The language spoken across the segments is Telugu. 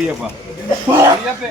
బియ్యప్ప. బియ్యప్పే.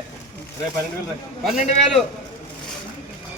రేపు పన్నెండు వేలు. పన్నెండు వేలు.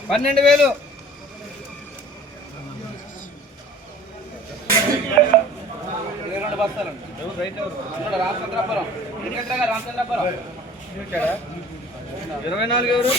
పన్నెండు వేలు. ఇరవై రెండు బస్తాలండి ఎవరు? రైతు ఎవరు? ఇక్కడ రామచంద్రాపురం. వెంకట్రావు రామచంద్రాపురం. ఇక్కడ ఇరవై నాలుగు ఎవరు?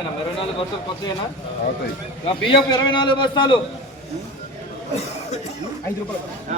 ఇరవై నాలుగు బస్తాలు కొత్తయేనా? బియ్యపు ఇరవై నాలుగు బస్తాలు.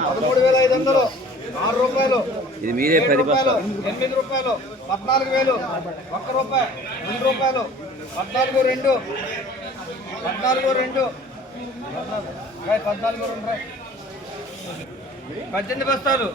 పదమూడు వేల ఐదు వందలు. ఆరు రూపాయలు. ఇది మీదే ఏడు పది రూపాయలు, ఎనిమిది రూపాయలు పద్నాలుగు వేలు. ఒక్క రూపాయి రెండు రూపాయలు. పద్నాలుగు రెండు. పద్నాలుగు రెండు. పద్నాలుగు రెండు. పద్దెనిమిది బస్తాలు.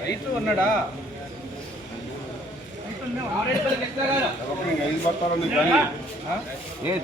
రైతు ఉన్నాడా?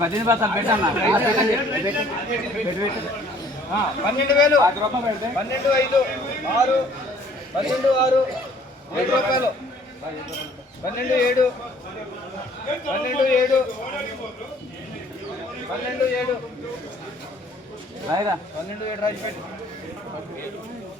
పద్దెనిమిది బస్తాలు పెట్టన్నా. ఆ, పన్నెండు వేలు. పన్నెండు ఐదు ఆరు పన్నెండు ఆరు ఏడు రూపాయలు. పన్నెండు ఏడు పన్నెండు ఏడు పన్నెండు ఏడు. రాయరా పన్నెండు ఏడు రాజపేట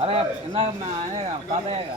అలాగే ఇందాక పాతయ్యగా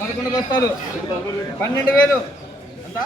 పదకొండు బస్తాలు. పన్నెండు వేలు. ఎంత?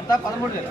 ఎంత? పదమూడు వేలు.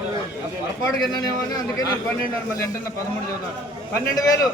పొరపాటు కిందనేమో అని అందుకే నేను పన్నెండు అని మళ్ళీ వెంటనే పదమూడు చదువుతాను పన్నెండు వేలు.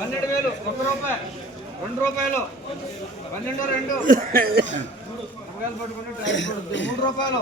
పన్నెండు వేలు. ఒక రూపాయి. రెండు రూపాయలు. పన్నెండు రెండు. పట్టుకుంటే. మూడు రూపాయలు.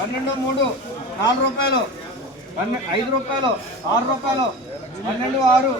పన్నెండు మూడు. నాలుగు రూపాయలు. పన్నె ఐదు రూపాయలు. ఆరు రూపాయలు. పన్నెండు ఆరు.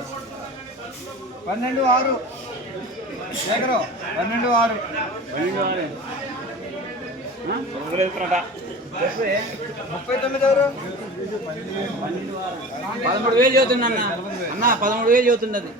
పన్నెండు ఆరు. శేఖరు పన్నెండు ఆరు. చెప్పు, ఏ? ముప్పై తొమ్మిది ఎవరు? పదమూడు వేలు చదువుతున్నా అన్న. అన్న పదమూడు వేలు చదువుతున్నది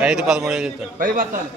రైతు పదమూడు వేలు చెప్తాడు పది బస్తాలు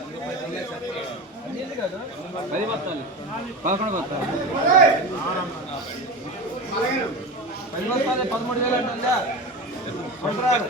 పది బస్తాలు పదకొండు. బస్తాలు పది బస్తాలు పదమూడు వేలు అంటుందా? కొట్టరాదు.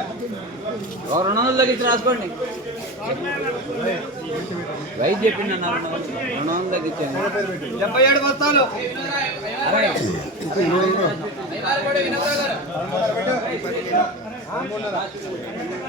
రెండు వందలు తగ్గించి రాసుకోండి. వైద్య చెప్పింది అన్న రెండు వందలు రెండు డెబ్బై ఏడు బస్తాలు.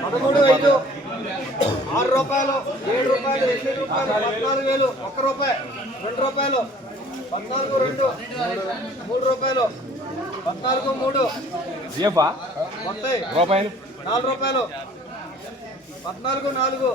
పదమూడు ఐదు. ఆరు రూపాయలు ఏడు రూపాయలు ఎనిమిది రూపాయలు పద్నాలుగు వేలు ఒక్క రూపాయి రెండు రూపాయలు. పద్నాలుగు రెండు. మూడు రూపాయలు. పద్నాలుగు మూడు. బియ్యప్ప వస్తాయి రూపాయలు. నాలుగు రూపాయలు. పద్నాలుగు నాలుగు.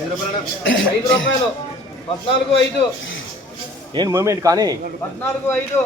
ఐదు రూపాయలు. ఐదు రూపాయలు. పద్నాలుగు ఐదు. ఏంటి మూమెంట్ కానీ? పద్నాలుగు ఐదు.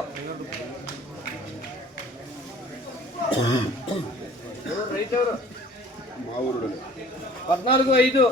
రైతు ఎవరు? పద్నాలుగు ఐదు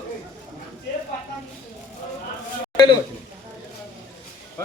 వేలు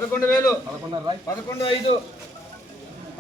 పదకొండు వేలు. పదకొండు ఐదు.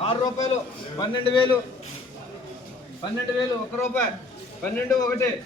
ఆరు రూపాయలు. పన్నెండు వేలు. పన్నెండు వేలు ఒక రూపాయి. పన్నెండు ఒకటి.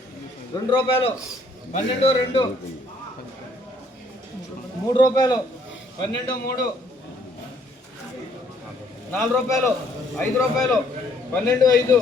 రెండు రూపాయలు. పన్నెండు రెండు. మూడు రూపాయలు. పన్నెండు మూడు. నాలుగు రూపాయలు. ఐదు రూపాయలు. పన్నెండు ఐదు.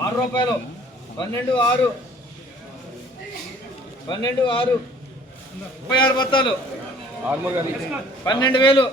ఆరు రూపాయలు. పన్నెండు ఆరు. పన్నెండు ఆరు. ముప్పై ఆరు బత్తాలు. పన్నెండు వేలు.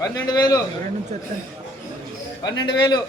పన్నెండు వేలు. పన్నెండు వేలు.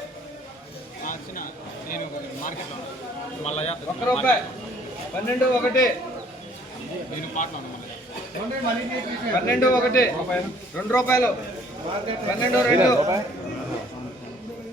ఒక్క రూపాయి. పన్నెండు ఒకటి. పన్నెండు ఒకటి. రెండు రూపాయలు. పన్నెండు రెండు.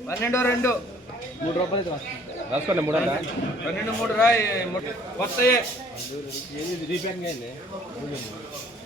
పన్నెండు రెండు. మూడు రూపాయలు రాసుకోండి మూడు వందల? పన్నెండు మూడు రాయి వస్తాయి.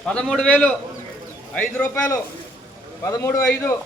పదమూడు వేలు. ఐదు రూపాయలు. పదమూడు ఐదు.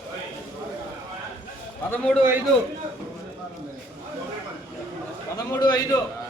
పదమూడు ఐదు. పదమూడు ఐదు.